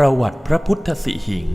ประวัติพระพุทธสิหิง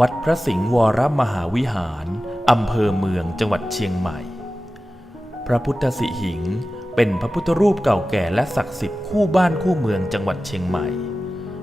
วัดพระสิงห์วรมหาวิหาร อำเภอเมืองจังหวัดเชียงใหม่ พระพุทธสิหิง เป็นพระพุทธรูปเก่าแก่และศักดิ์สิทธิ์คู่บ้านคู่เมืองจังหวัดเชียงใหม่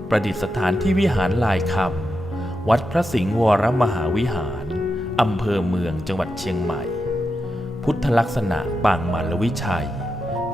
ประดิษฐานที่วิหารลายคำวัดพระสิงห์วรมหาวิหาร อำเภอเมืองจังหวัดเชียงใหม่ พุทธลักษณะปางมารวิชัย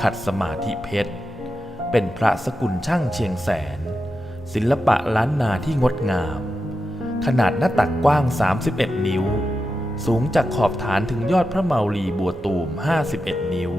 ขัดสมาธิเพชร เป็นพระสกุลช่างเชียงแสน ศิลปะล้านนาที่งดงาม ขนาดหน้าตักกว้าง 31 นิ้ว สูงจากขอบฐานถึงยอดพระเมาลีบัวตูม 51 นิ้ว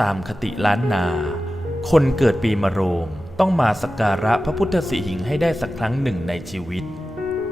ตามคติล้านนา คนเกิดปีมะโรงต้องมาสักการะพระพุทธสิหิงให้ได้สักครั้งหนึ่งในชีวิต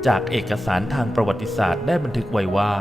จากเอกสารทางประวัติศาสตร์ได้บันทึกไว้ว่า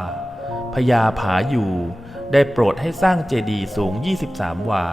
พญาผาอยู่ได้โปรดให้สร้างเจดีย์สูง 23 วา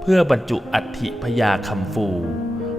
เพื่อบรรจุอัฐิพญาคำฟู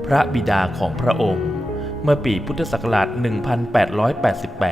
พระบิดาของพระองค์ เมื่อปีพุทธศักราช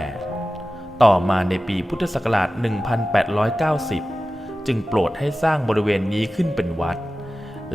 1888 ต่อมาในปีพุทธศักราช 1890 จึงโปรดให้สร้างบริเวณนี้ขึ้นเป็นวัด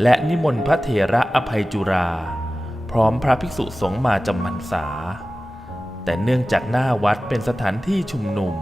และนิมนต์พระเถระอภัยจุรา พร้อมพระภิกษุสงฆ์มาจำพรรษา แต่เนื่องจากหน้าวัดเป็นสถานที่ชุมนุม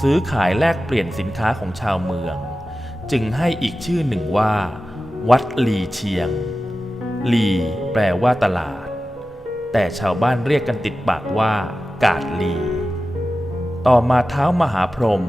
ซื้อขายแลกเปลี่ยนสินค้าของชาวเมือง จึงให้อีกชื่อหนึ่งว่า วัดลีเชียง ลีแปลว่าตลาด แต่ชาวบ้านเรียกกันติดปากว่า กาดลี ต่อมาเท้ามหาพรหม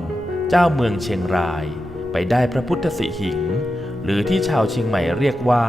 เจ้าเมืองเชียงรายไปได้พระพุทธสิหิง หรือที่ชาวเชียงใหม่เรียกว่า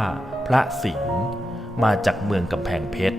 พระสิงห์มาจากเมืองกำแพงเพชร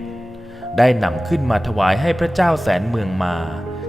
ได้นำขึ้นมาถวายให้พระเจ้าแสนเมืองมา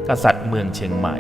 กษัตริย์เมืองเชียงใหม่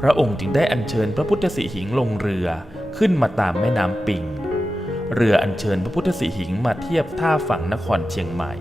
พระองค์จึงได้อัญเชิญพระพุทธสิหิงลงเรือขึ้นมาตามแม่น้ำปิง เรืออัญเชิญพระพุทธสิหิงมาเทียบท่าฝั่งนครเชียงใหม่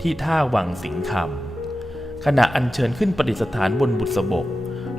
ที่ท่าวังสิงคำขณะอัญเชิญขึ้นประดิษฐานบนบุษบก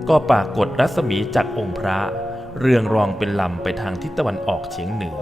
ก็ปรากฏรัศมีจากองค์พระ เรืองรองเป็นลำไปทางทิศตะวันออกเฉียงเหนือ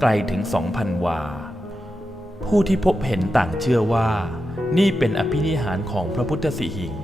ไกลถึง2,000วา ผู้ที่พบเห็นต่างเชื่อว่า นี่เป็นอภินิหารของพระพุทธสิหิง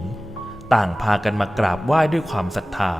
ต่างพากันมากราบไหว้ด้วยความศรัทธา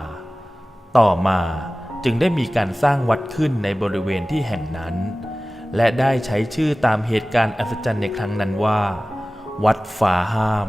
ต่อมา จึงได้มีการสร้างวัดขึ้นในบริเวณที่แห่งนั้น และได้ใช้ชื่อตามเหตุการณ์อัศจรรย์ในครั้งนั้นว่า วัดฟ้าห้าม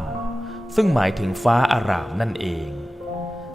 ซึ่งหมายถึงฟ้าอารามนั่นเอง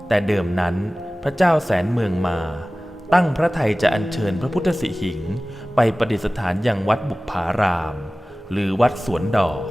แต่เดิมนั้นพระเจ้าแสนเมืองมาตั้งพระไทยจะอัญเชิญพระพุทธสิหิง ไปประดิษฐานยังวัดบุพพาราม หรือวัดสวนดอก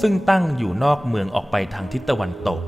ซึ่งตั้งอยู่นอกเมืองออกไปทางทิศตะวันตก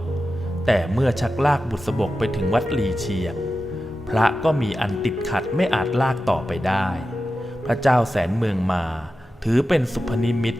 แต่เมื่อชักลากบุษบกไปถึงวัดลีเชียง พระก็มีอันติดขัดไม่อาจลากต่อไปได้ พระเจ้าแสนเมืองมาถือเป็นสุพนิมิต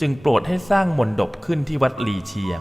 จึงโปรดให้สร้างมนดบขึ้นที่วัดลีเชียง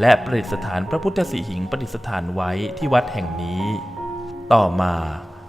และประดิษฐานพระพุทธสิหิงประดิษฐานไว้ที่วัดแห่งนี้ ต่อมา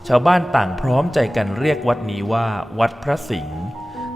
ชาวบ้านต่างพร้อมใจกันเรียกวัดนี้ว่า วัดพระสิงห์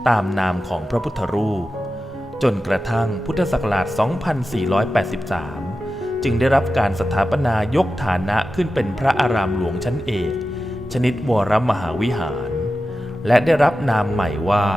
ตามนามของพระพุทธรูป จนกระทั่งพุทธศักราช 2483 จึงได้รับการสถาปนายกฐานะขึ้นเป็นพระอารามหลวงชั้นเอกชนิดวรมหาวิหาร และได้รับนามใหม่ว่า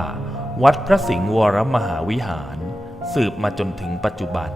วัดพระสิงห์วรมหาวิหาร สืบมาจนถึงปัจจุบัน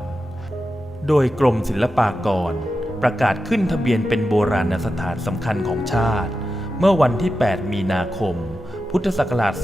โดยกรมศิลปากร ประกาศขึ้นทะเบียนเป็นโบราณสถานสำคัญของชาติ เมื่อวันที่ 8 มีนาคม พุทธศักราช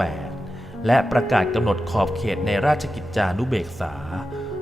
2478 และประกาศกำหนดขอบเขตในราชกิจจานุเบกษา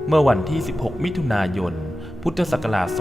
เมื่อวันที่ 16 มิถุนายน พุทธศักราช 2522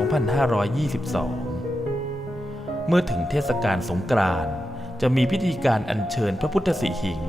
เมื่อถึงเทศกาลสงกรานต์จะมีพิธีการอัญเชิญพระพุทธสิหิง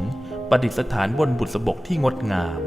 ประดิษฐานบนบุษบกที่งดงาม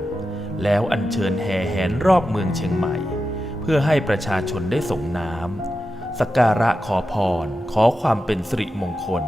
แล้วอัญเชิญแห่แหนรอบเมืองเชียงใหม่ เพื่อให้ประชาชนได้ส่งน้ำสักการะขอพร ขอความเป็นสิริมงคล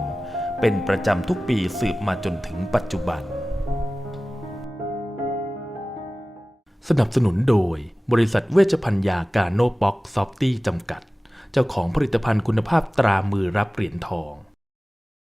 เป็นประจำทุกปีสืบมาจนถึงปัจจุบัน สนับสนุนโดย บริษัทเวชภัณฑ์ยาการโนบ็อกซอฟตี้จำกัด เจ้าของผลิตภัณฑ์คุณภาพตรามือรับเหรียญทอง